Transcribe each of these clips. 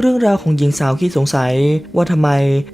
เรื่องราวของหญิงสาวขี้สงสัย ว่าทำไม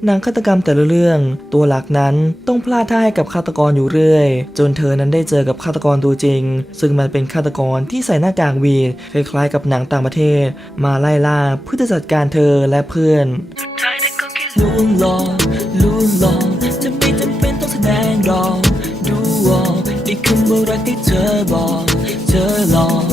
นางฆาตกรรมแต่ละเรื่อง ตัวหลักนั้นต้องพลาดท่าให้กับฆาตกรอยู่เรื่อย จนเธอนั้นได้เจอกับฆาตกรตัวจริง ซึ่งมันเป็นฆาตกรที่ใส่หน้ากากวีดคล้ายๆกับหนังต่างประเทศ มาไล่ล่าเพื่อจะจัดการเธอและเพื่อนสุดท้ายเธอก็แค่ลวงหลองจะไม่จำเป็นต้องแสดงรอกดูออกในคำว่ารักที่เธอบอก เธอหลอก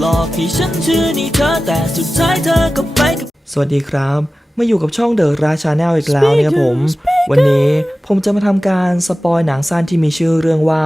หลอกให้ฉันเชื่อในเธอแต่สุดท้ายเธอก็ไปกับ สวัสดีครับ มาอยู่กับช่องเดอะราชาแนลอีกแล้วนะครับผม วันนี้ผมจะมาทำการสปอยหนังสั้นที่มีชื่อเรื่องว่า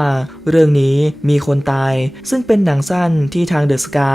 เรื่องนี้มีคนตาย ซึ่งเป็นหนังสั้นที่ทางเดอะสกา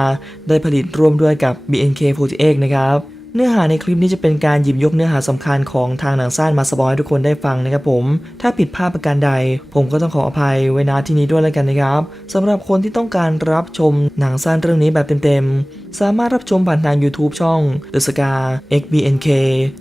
ได้ผลิตร่วมด้วยกับ BNK48 นะครับ เนื้อหาในคลิปนี้จะเป็นการหยิบยกเนื้อหาสำคัญของทางหนังสั้นมาสปอยให้ทุกคนได้ฟังนะครับผม ถ้าผิดพลาดประการใด ผมก็ต้องขออภัยไว้ณที่นี้ด้วยแล้วกันนะครับสำหรับคนที่ต้องการรับชมหนังสั้นเรื่องนี้แบบเต็มๆ สามารถรับชมผ่านทาง YouTube ช่อง The Scar XBNK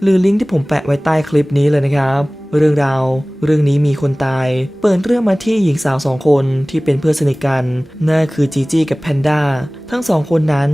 หรือลิงก์ที่ผมแปะไว้ใต้คลิปนี้เลยนะครับเรื่องราว เรื่องนี้มีคนตาย เปิดเรื่องมาที่หญิงสาวสองคนที่เป็นเพื่อนสนิทกันนั่นคือจีจี้กับแพนด้าทั้งสองคนนั้น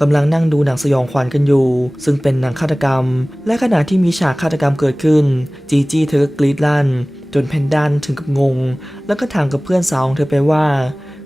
กำลังนั่งดูหนังสยองขวัญกันอยู่ ซึ่งเป็นหนังฆาตกรรม และขณะที่มีฉากฆาตกรรมเกิดขึ้น จีจี้เธอก็กรีดลั่น จนแพนด้าถึงกับงง แล้วก็ถามกับเพื่อนสาวของเธอไปว่า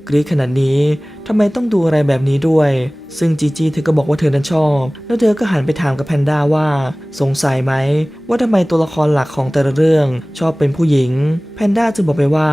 กรี๊ดขนาดนี้ทำไมต้องดูอะไรแบบนี้ด้วย ซึ่งจีจี้เธอก็บอกว่าเธอนั้นชอบ แล้วเธอก็หันไปถามกับแพนด้าว่า สงสัยไหม ว่าทำไมตัวละครหลักของแต่ละเรื่องชอบเป็นผู้หญิง แพนด้าจึงบอกไปว่า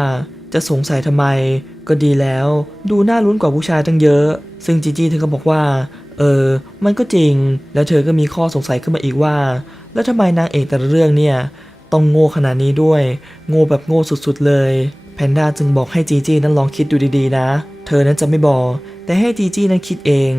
จะสงสัยทำไม ก็ดีแล้ว ดูน่าลุ้นกว่าผู้ชายตั้งเยอะ ซึ่งจีจี้เธอก็บอกว่า เออ มันก็จริง แล้วเธอก็มีข้อสงสัยขึ้นมาอีกว่า แล้วทำไมนางเอกแต่ละเรื่องเนี่ยต้องโง่ขนาดนี้ด้วย โง่แบบโง่สุดๆเลย แพนด้าจึงบอกให้จีจี้นั้นลองคิดดูดีๆนะ เธอนั้นจะไม่บอก แต่ให้จีจี้นั้นคิดเอง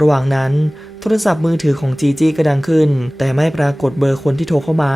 ระหว่างนั้นโทรศัพท์มือถือของจีจี้ก็ดังขึ้น แต่ไม่ปรากฏเบอร์คนที่โทรเข้ามา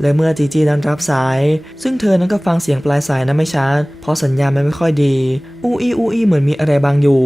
และเมื่อจีจี้นั้นรับสาย ซึ่งเธอนั้นก็ฟังเสียงปลายสายนั้นไม่ชัดเพราะสัญญาณมันไม่ค่อยดี อูอีอูอีเหมือนมีอะไรบางอยู่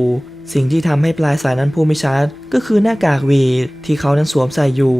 สิ่งที่ทำให้ปลายสายนั้นพูดไม่ชัด ก็คือหน้ากากวีที่เขานั้นสวมใส่อยู่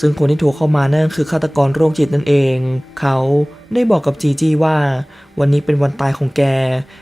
ซึ่งคนที่โทรเข้ามานั่นคือฆาตกรโรคจิตนั่นเอง เขาได้บอกกับจีจี้ว่า วันนี้เป็นวันตายของแก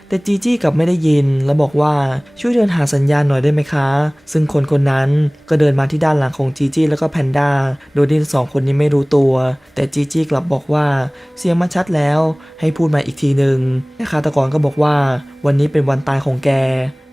แต่จีจี้กลับไม่ได้ยิน และบอกว่าช่วยเดินหาสัญญาณหน่อยได้ไหมคะ ซึ่งคนคนนั้นก็เดินมาที่ด้านหลังของจีจี้แล้วก็แพนด้า โดยที่สองคนนี้ไม่รู้ตัว แต่จีจี้กลับบอกว่า เสียงมันชัดแล้ว ให้พูดมาอีกทีหนึ่งฆาตกรก็บอกว่า วันนี้เป็นวันตายของแก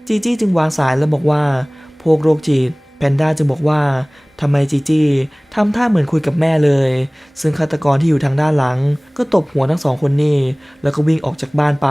จีจี้จึงวางสายแล้วบอกว่า พวกโรคจิตแพนด้าจึงบอกว่าทำไมจีจี้ทำท่าเหมือนคุยกับแม่เลย ซึ่งฆาตกรที่อยู่ทางด้านหลัง ก็ตบหัวทั้งสองคนนี่ แล้วก็วิ่งออกจากบ้านไป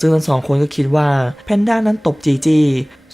ซึ่งทั้งสองคนก็คิดว่าแพนด้านั้นตบจีจี้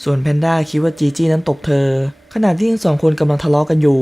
ส่วนแพนด้าคิดว่าจีจี้นั้นตบเธอ ขณะที่ทั้งสองคนกำลังทะเลาะกันอยู่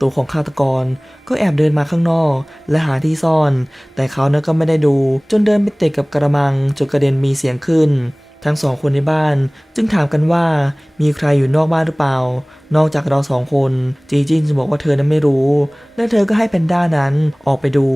ตัวของฆาตกรก็แอบเดินมาข้างนอก และหาที่ซ่อน แต่เขานั้นก็ไม่ได้ดู จนเดินไปเตะกับกระมังจนกระเด็นมีเสียงขึ้น ทั้งสองคนในบ้าน จึงถามกันว่ามีใครอยู่นอกบ้านหรือเปล่า นอกจากเราสองคนจีจินจะบอกว่าเธอนั้นไม่รู้ และเธอก็ให้แพนด้านั้นออกไปดู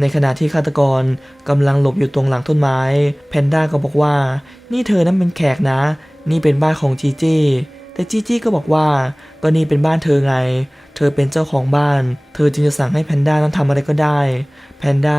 ในขณะที่ฆาตกรกำลังหลบอยู่ตรงหลังต้นไม้ แพนด้าก็บอกว่า นี่เธอนั้นเป็นแขกนะ นี่เป็นบ้านของจีจี้แต่จีจี้ก็บอกว่าก็นี่เป็นบ้านเธอไง เธอเป็นเจ้าของบ้าน เธอจึงจะสั่งให้แพนด้านั้นทำอะไรก็ได้ แพนด้า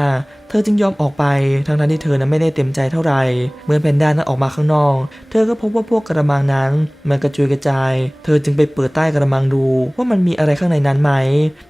เธอจึงยอมออกไป ทั้งทที่เธอนั้นไม่ได้เต็มใจเท่าไหร่ เมื่อแพนด้านั้นออกมาข้างนอก เธอก็พบว่าพวกกระมังนั้น มันกระจุยกระจาย เธอจึงไปเปิดใต้กระมังดู ว่ามันมีอะไรข้างในนั้นไหม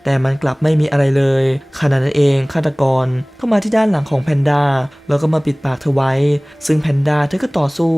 แต่มันกลับไม่มีอะไรเลย ขณะนั้นเองฆาตกรก็มาที่ด้านหลังของแพนด้าแล้วก็มาปิดปากเธอไว้ ซึ่งแพนด้าเธอก็ต่อสู้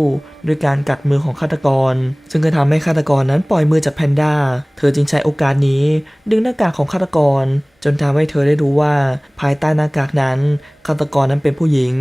ด้วยการกัดมือของฆาตกร ซึ่งก็ทำให้ฆาตกรนั้นปล่อยมือจากแพนด้า เธอจึงใช้โอกาสนี้ ดึงหน้ากากของฆาตกรจนทำให้เธอได้รู้ว่าภายใต้หน้ากากนั้นฆาตกรนั้นเป็นผู้หญิง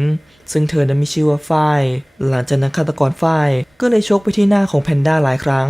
ซึ่งเธอนั้นมีชื่อว่าฝ้าย หลังจากนั้นฆาตกรฝ้าย ก็เลยชกไปที่หน้าของแพนด้าหลายครั้ง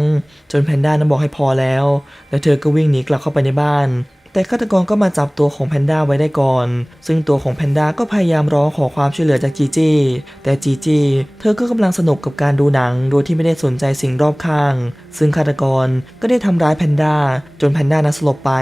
จนแพนด้านั้นบอกให้พอแล้ว และเธอก็วิ่งหนีกลับเข้าไปในบ้าน แต่ฆาตกรก็มาจับตัวของแพนด้าไว้ได้ก่อน ซึ่งตัวของแพนด้าก็พยายามร้องขอความช่วยเหลือจากจีจี้ แต่จีจี้เธอก็กำลังสนุกกับการดูหนัง โดยที่ไม่ได้สนใจสิ่งรอบข้าง ซึ่งฆาตกรก็ได้ทำร้ายแพนด้าจนแพนด้านั้นสลบไป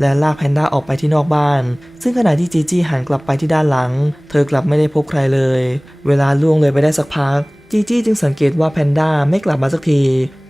และลากแพนด้าออกไปที่นอกบ้าน ซึ่งขณะที่จีจี้หันกลับไปที่ด้านหลัง เธอกลับไม่ได้พบใครเลย เวลาล่วงเลยไปได้สักพักจีจี้จึงสังเกตว่าแพนด้าไม่กลับมาสักที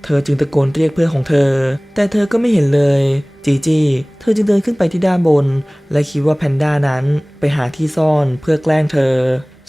เธอจึงตะโกนเรียกเพื่อนของเธอ แต่เธอก็ไม่เห็นเลย จีจี้เธอจึงเดินขึ้นไปที่ด้านบน และคิดว่าแพนด้านั้นไปหาที่ซ่อนเพื่อแกล้งเธอ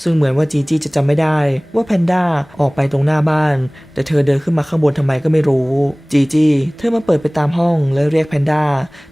ซึ่งเหมือนว่าจีจี้จะจำไม่ได้ว่าแพนด้าออกไปตรงหน้าบ้าน แต่เธอเดินขึ้นมาข้างบนทำไมก็ไม่รู้ จีจี้เธอมาเปิดไปตามห้องและเรียกแพนด้า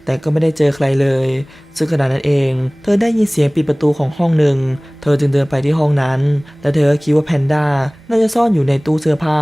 แต่ก็ไม่ได้เจอใครเลย ซึ่งขณะนั้นเอง เธอได้ยินเสียงปิดประตูของห้องหนึ่ง เธอจึงเดินไปที่ห้องนั้น และเธอก็คิดว่าแพนด้าน่าจะซ่อนอยู่ในตู้เสื้อผ้า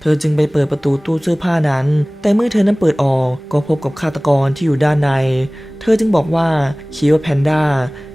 เธอจึงไปเปิดประตูตู้เสื้อผ้านั้น แต่เมื่อเธอนั้นเปิดออกก็พบกับฆาตกรที่อยู่ด้านใน เธอจึงบอกว่าคิดว่าแพนด้า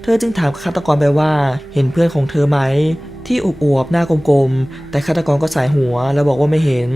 เธอจึงถามฆาตกรไปว่า เห็นเพื่อนของเธอไหม ที่อวบๆหน้ากลมๆ แต่ฆาตกรก็สายหัวแล้วบอกว่าไม่เห็น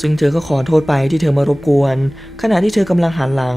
ซึ่งเธอก็ขอโทษไปที่เธอมารบกวน ขณะที่เธอกำลังหันหลัง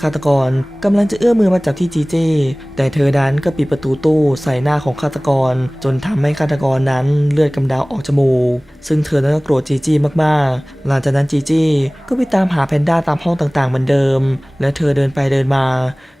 ฆาตกรกำลังจะเอื้อมมือมาจับที่จีจี้แต่เธอดันก็ปิดประตูตู้ใส่หน้าของฆาตกร จนทำให้ฆาตกรนั้นเลือดกำเดาออกจมูก ซึ่งเธอนั้นก็โกรธจีจี้มากๆ หลังจากนั้นจีจี้ก็ไปตามหาแพนด้าตามห้องต่างๆเหมือนเดิม และเธอเดินไปเดินมา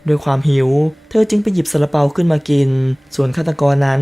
ด้วยความหิว เธอจึงไปหยิบซาลาเปาขึ้นมากิน ส่วนฆาตกรนั้น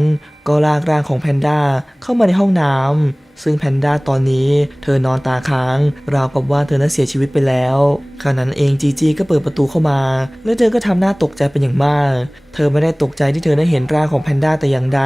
ก็ลากร่างของแพนด้าเข้ามาในห้องน้ำซึ่งแพนด้าตอนนี้เธอนอนตาค้าง ราวกับว่าเธอนั้นเสียชีวิตไปแล้วขณะนั้นเองจีจีก็เปิดประตูเข้ามา และเธอก็ทำหน้าตกใจเป็นอย่างมาก เธอไม่ได้ตกใจที่เธอได้เห็นร่างของแพนด้าแต่อย่างใด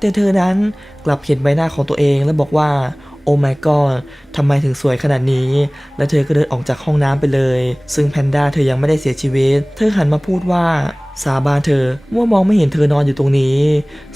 แต่เธอนั้นกลับเห็นใบหน้าของตัวเองและบอกว่าโอ้ my god ทำไมถึงสวยขนาดนี้ และเธอก็เดินออกจากห้องน้ำไปเลย ซึ่งแพนด้าเธอยังไม่ได้เสียชีวิต เธอหันมาพูดว่า สาบานเธอว่ามองไม่เห็นเธอนอนอยู่ตรงนี้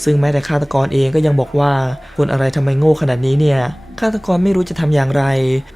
ซึ่งแม้แต่ฆาตกรเองก็ยังบอกว่าคนอะไรทำไมโง่ขนาดนี้เนี่ยฆาตกรไม่รู้จะทำอย่างไร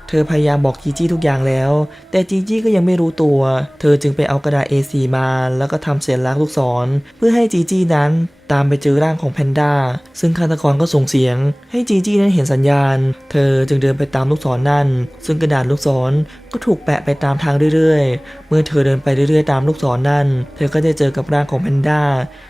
เธอพยายามบอกจีจี้ทุกอย่างแล้ว แต่จีจี้ก็ยังไม่รู้ตัว เธอจึงไปเอากระดาษ A4 มา แล้วก็ทำเสียลักลูกศร เพื่อให้จีจี้นั้นตามไปเจอร่างของแพนด้า ซึ่งฆาตกรก็ส่งเสียง ให้จีจี้นั้นเห็นสัญญาณ เธอจึงเดินไปตามลูกศรนั่น ซึ่งกระดาษลูกศรก็ถูกแปะไปตามทางเรื่อยๆ เมื่อเธอเดินไปเรื่อยๆ ตามลูกศรนั่น เธอก็ได้เจอกับร่างของแพนด้า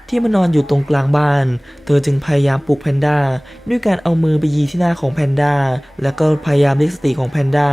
ที่มันนอนอยู่ตรงกลางบ้าน เธอจึงพยายามปลุกแพนด้าด้วยการเอามือไปยีที่หน้าของแพนด้า แล้วก็พยายามเรียกสติของแพนด้า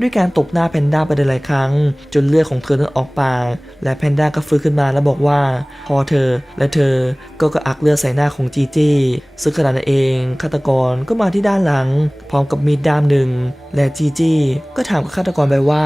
ด้วยการตบหน้าแพนด้าไปหลายครั้ง จนเลือดของเธอนั้นออกปาก และแพนด้าก็ฟื้นขึ้นมาแล้วบอกว่า พอเธอและเธอก็กระอักเลือดใส่หน้าของจีจี้ซึ่งขณะนั้นเองฆาตกรก็มาที่ด้านหลัง พร้อมกับมีดด้ามหนึ่ง และจีจี้ก็ถามกับฆาตกรไปว่า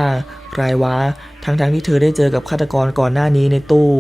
ใครวะทั้งๆที่เธอได้เจอกับฆาตกรก่อนหน้านี้ในตู้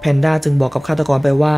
แพนด้าจึงบอกกับฆาตกรไปว่า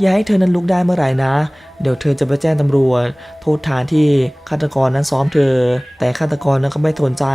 อย่าให้เธอนั้นลุกได้เมื่อไหร่นะ เดี๋ยวเธอจะไปแจ้งตำรวจ โทษฐานที่ฆาตกรนั้นซ้อมเธอ แต่ฆาตกรนั้นก็ไม่สนใจ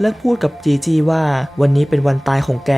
และพูดกับจีจี้ว่าวันนี้เป็นวันตายของแก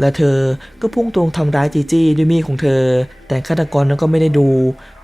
และเธอก็พุ่งตรงทำร้ายจีจี้ด้วยมีดของเธอ แต่ฆาตกรนั้นก็ไม่ได้ดู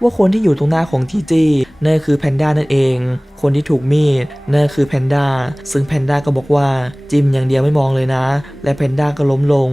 ว่าคนที่อยู่ตรงหน้าของจีจี้ นั่นคือแพนด้านั่นเอง คนที่ถูกมีดนั่นคือแพนด้าซึ่งแพนด้าก็บอกว่าจิมอย่างเดียวไม่มองเลยนะ และแพนด้าก็ล้มลง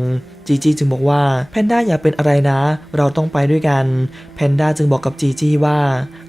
จีจีจึงบอกว่าแพนด้าอย่าเป็นอะไรนะ เราต้องไปด้วยกัน แพนด้าจึงบอกกับจีจีว่า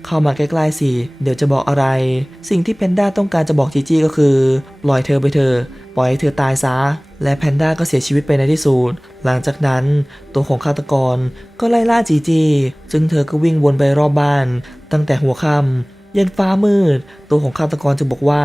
เข้ามาใกล้ๆสิ เดี๋ยวจะบอกอะไร สิ่งที่แพนด้าต้องการจะบอกจีจีก็คือ ปล่อยเธอไปเถอะปล่อยให้เธอตายซะ และแพนด้าก็เสียชีวิตไปในที่สุด หลังจากนั้นตัวของฆาตกรก็ไล่ล่าจีจีซึ่งเธอก็วิ่งวนไปรอบบ้าน ตั้งแต่หัวค่ำยันฟ้ามืด ตัวของฆาตกรจึงบอกว่า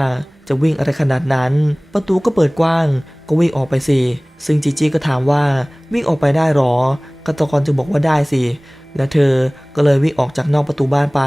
จะวิ่งอะไรขนาดนั้น ประตูก็เปิดกว้าง ก็วิ่งออกไปสิ ซึ่งจีจีก็ถามว่าวิ่งออกไปได้หรอฆาตกรจึงบอกว่าได้สิ และเธอก็เลยวิ่งออกจากนอกประตูบ้านไป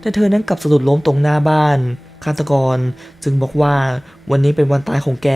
แต่เธอนั้นกลับสะดุดล้มตรงหน้าบ้าน ฆาตกร จึงบอกว่าวันนี้เป็นวันตายของแก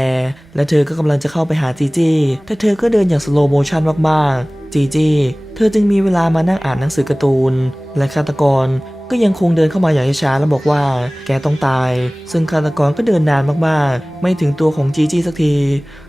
และเธอก็กำลังจะเข้าไปหาจีจี้แต่เธอก็เดินอย่างสโลโมชันมากๆ จีจี้เธอจึงมีเวลามานั่งอ่านหนังสือการ์ตูน และฆาตกรก็ยังคงเดินเข้ามาอย่างช้าๆแล้วบอกว่า แกต้องตาย ซึ่งฆาตกรก็เดินนานมากๆ ไม่ถึงตัวของจีจี้สักที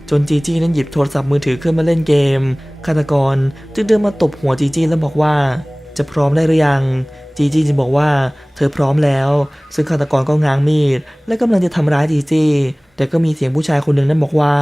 จนจีจี้นั้นหยิบโทรศัพท์มือถือขึ้นมาเล่นเกมฆาตกรจึงเดินมาตบหัวจีจี้แล้วบอกว่า จะพร้อมได้หรือยัง จีจี้จึงบอกว่าเธอพร้อมแล้ว ซึ่งฆาตกรก็ง้างมีด และกำลังจะทำร้ายจีจี้ แต่ก็มีเสียงผู้ชายคนหนึ่งนั้นบอกว่า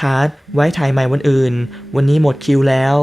คาร์ดไว้ถ่ายใหม่วันอื่น วันนี้หมดคิวแล้ว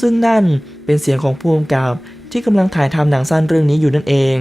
ซึ่งนั่นเป็นเสียงของผู้กำกับที่กำลังถ่ายทำหนังสั้นเรื่องนี้อยู่นั่นเอง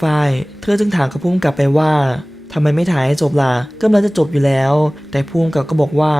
ฝ้าย เธอจึงถามกับผู้กำกับไปว่าทำไมไม่ถ่ายให้จบล่ะกำลังจะจบอยู่แล้ว แต่ผู้กำกับก็บอกว่า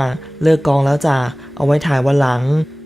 เลิกกองแล้วจ้ะเอาไว้ถ่ายวันหลัง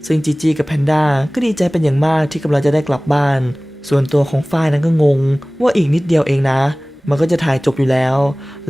ซึ่งจีจีกับแพนด้าก็ดีใจเป็นอย่างมากที่กำลังจะได้กลับบ้าน ส่วนตัวของฝ้ายนั้นก็งง ว่าอีกนิดเดียวเองนะ มันก็จะถ่ายจบอยู่แล้ว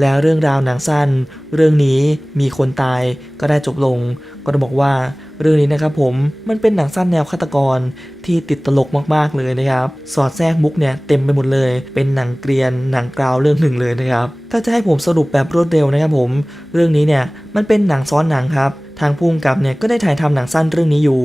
แล้วเรื่องราวหนังสั้น เรื่องนี้มีคนตายก็ได้จบลง ก็จะบอกว่าเรื่องนี้นะครับผมมันเป็นหนังสั้นแนวฆาตกรที่ติดตลกมากๆเลยนะครับ สอดแทรกมุกเนี่ยเต็มไปหมดเลย เป็นหนังเกรียนหนังกราวเรื่องหนึ่งเลยนะครับ ถ้าจะให้ผมสรุปแบบรวดเร็วนะครับผม เรื่องนี้เนี่ยมันเป็นหนังซ้อนหนังครับ ทางผู้กำกับเนี่ยก็ได้ถ่ายทำหนังสั้นเรื่องนี้อยู่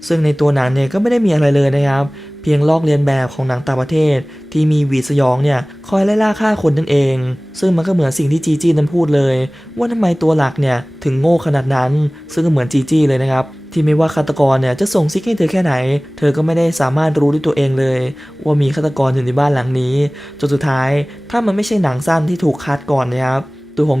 ซึ่งในตัวหนังเนี่ยก็ไม่ได้มีอะไรเลยนะครับ เพียงลอกเลียนแบบของหนังต่างประเทศ ที่มีวีดสยองเนี่ยคอยไล่ล่าฆ่าคนนั่นเอง ซึ่งมันก็เหมือนสิ่งที่จีจี้นั้นพูดเลย ว่าทำไมตัวหลักเนี่ยถึงโง่ขนาดนั้น ซึ่งก็เหมือนจีจี้เลยนะครับที่ไม่ว่าฆาตกรเนี่ยจะส่งซิกให้เธอแค่ไหน เธอก็ไม่ได้สามารถรู้ด้วยตัวเองเลย ว่ามีฆาตกรอยู่ในบ้านหลังนี้ จนสุดท้าย ถ้ามันไม่ใช่หนังสั้นที่ถูกคัดก่อนนะครับ ตัวของ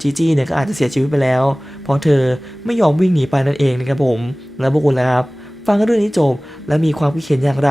จีจี้เนี่ยก็อาจจะเสียชีวิตไปแล้ว เพราะเธอไม่ยอมวิ่งหนีไปนั่นเองนะครับผม แล้วพวกคุณล่ะครับ ฟังเรื่องนี้จบและมีความคิดเห็นอย่างไร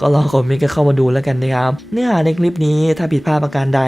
ก็ลองคอมเมนต์กันเข้ามาดูแล้วกันนะครับ เนื้อหาในคลิปนี้ถ้าผิดพลาดประการใด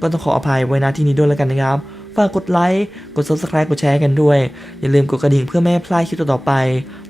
ก็ต้องขออภัยไว้ณที่นี้ด้วยแล้วกันนะครับฝากกดไลค์ กด subscribe กดแชร์กันด้วย อย่าลืมกดกระดิ่งเพื่อไม่ให้พลาดคลิปต่อไป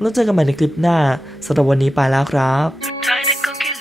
แล้วเจอกันใหม่ในคลิปหน้าสำหรับวันนี้ไปแล้วครับ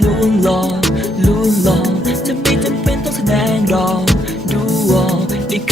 ลวงหลอกลวงหลอกจะไม่จำเป็นต้องแสดงหรอก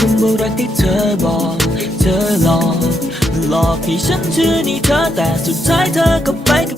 คำว่ารักที่เธอบอก เธอหลอกหลอกให้ฉันเชื่อในเธอแต่สุดท้ายเธอก็ไปกับ